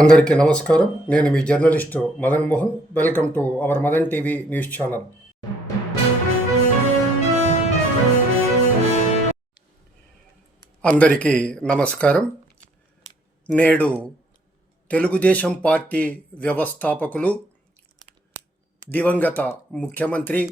అందరికీ నమస్కారం. నేను మీ journalist Madan Mohan. Welcome to our Madan TV news channel. అందరికీ నమస్కారం. నేడు తెలుగుదేశం పార్టీ వ్యవస్థాపకులు దివంగత ముఖ్యమంత్రి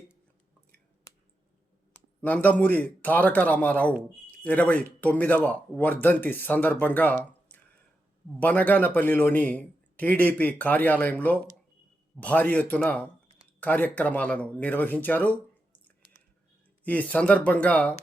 నందమూరి తారక రామారావు ఇరవై తొమ్మిదవ వర్ధంతి సందర్భంగా బనగానపల్లిలోని టీడీపీ కార్యాలయంలో భారీ ఎత్తున కార్యక్రమాలను నిర్వహించారు. ఈ సందర్భంగా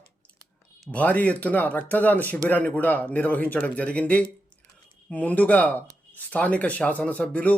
భారీ ఎత్తున రక్తదాన శిబిరాన్ని కూడా నిర్వహించడం జరిగింది. ముందుగా స్థానిక శాసనసభ్యులు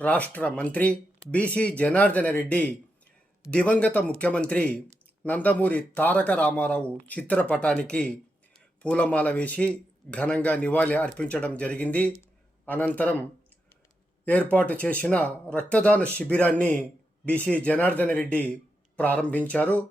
రాష్ట్ర మంత్రి బీసీ జనార్దన రెడ్డి దివంగత ముఖ్యమంత్రి నందమూరి తారక రామారావు చిత్రపటానికి పూలమాల వేసి ఘనంగా నివాళి అర్పించడం జరిగింది. అనంతరం ఏర్పాటు చేసిన రక్తదాన శిబిరాన్ని బీసీ జనార్దన రెడ్డి ప్రారంభించారు.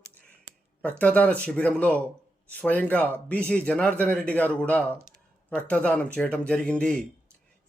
రక్తదాన శిబిరంలో స్వయంగా బీసీ జనార్దన రెడ్డి గారు కూడా రక్తదానం చేయడం జరిగింది.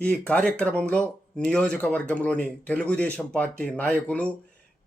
ఈ కార్యక్రమంలో నియోజకవర్గంలోని తెలుగుదేశం పార్టీ నాయకులు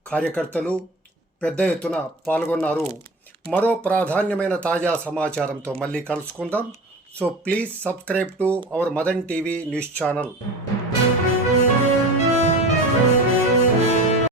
కార్యకర్తలు పెద్ద ఎత్తున పాల్గొన్నారు. మరో ప్రాధాన్యమైన తాజా సమాచారంతో మళ్ళీ కలుసుకుందాం. So please subscribe to our Madan TV news channel